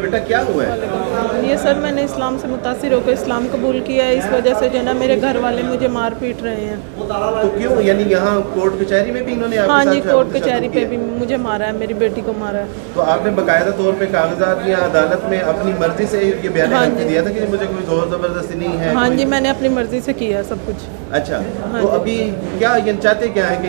बेटा क्या हुआ है? ये सर मैंने इस्लाम से मुतासर होकर इस्लाम कबूल किया है। इस वजह से जो ना मेरे घर वाले मुझे मार पीट रहे हैं। तो क्यों? यानी यहाँ कोर्ट कचहरी में भी इन्होंने हाँ जी कोर्ट कचहरी पे भी मुझे मारा है मेरी बेटी को मारा है। तो आपने बकायदा तौर पे कागजात या अदालत में अपनी मर्ज़ी से ये बयान हाँ दिया था कि मुझे कोई ज़ोर ज़बरदस्ती नहीं है हाँ जी मैंने अपनी मर्ज़ी से किया सब कुछ। अच्छा हाँ तो अभी क्या ये चाहते क्या है कि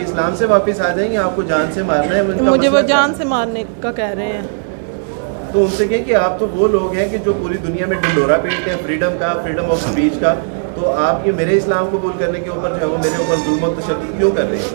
इस्लाम से वापस आ जाएँगे आपको जान से मारना है? मुझे वो जान से मारने का कह रहे है? तो उनसे कहें कि आप तो वो लोग हैं कि जो पूरी दुनिया में ढिंडोरा पीटते हैं फ्रीडम का फ्रीडम ऑफ़ स्पीच का तो आप ये मेरे इस्लाम कबूल करने के ऊपर जो है वो मेरे ऊपर जुल्म और तशद्दुद क्यों कर रहे हैं?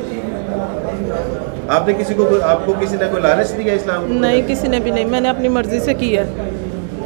आपने किसी को आपको किसी ने कोई लालच दिया इस्लाम को नहीं किसी ने भी नहीं मैंने अपनी मर्ज़ी से किया है।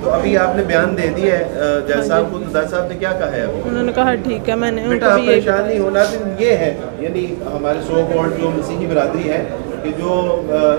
तो अभी आपने बयान दे दिया है जज हाँ साहब को तो जज साहब ने क्या कहा है अभी उन्होंने कहा ठीक है मैंने बेटा आप परेशान नहीं होना तो ये है यानी हमारे सो कॉल्ड जो मसीही बरादरी है कि जो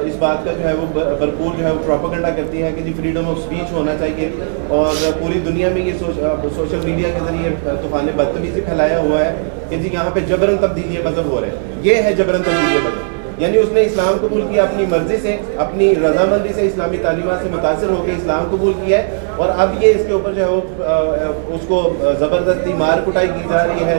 इस बात का जो है वो भरपूर जो है वो प्रोपागेंडा करती है कि जी फ्रीडम ऑफ़ स्पीच होना चाहिए और पूरी दुनिया में ये सोशल मीडिया के ज़रिए तूफ़ान बदतमी से फैलाया हुआ है कि जी यहाँ पे जबरन तब्दीली मज़हब हो रहे हैं। ये है जबरन तब्दीली मज़हब यानी उसने इस्लाम कबूल किया अपनी मर्ज़ी से अपनी रजामंदी से इस्लामी तालीमत से मुतासर होकर इस्लाम कबूल किया है। और अब ये इसके ऊपर जो है वो उसको ज़बरदस्ती मार कुटाई की जा रही है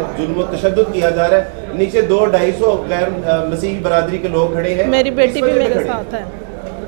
जुल्म तशद किया जा रहा है। नीचे दो ढाई सौ गैर मसीह मसीही बरादरी के लोग खड़े हैं। मेरी बेटी भी मेरे साथ है।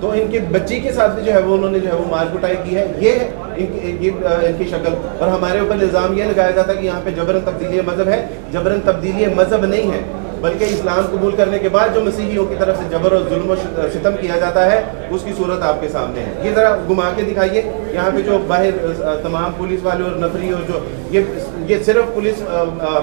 तो इनकी बच्ची के साथ भी जो है वो उन्होंने जो है वो मार कुटाई की है। ये इनकी ये इनकी शक्ल। और हमारे ऊपर इल्ज़ाम ये लगाया जाता है कि यहाँ पे जबरन तब्दीली मज़हब है। जबरन तब्दीली मज़हब नहीं है। बल्कि इस्लाम कबूल करने के बाद जो मसीहियों की तरफ़ से जबर और जुल्म और सितम किया जाता है, उसकी सूरत आपके सामने है। ये ज़रा घुमा के दिखाइए। यहाँ पे जो बाहर तमाम पुलिस वाले और नफरी और जो, ये ये सिर्फ़ पुलिस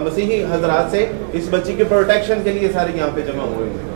मसीही हजरात से इस बच्ची के प्रोटेक्शन के लिए सारे यहाँ पे जमा हुए हैं।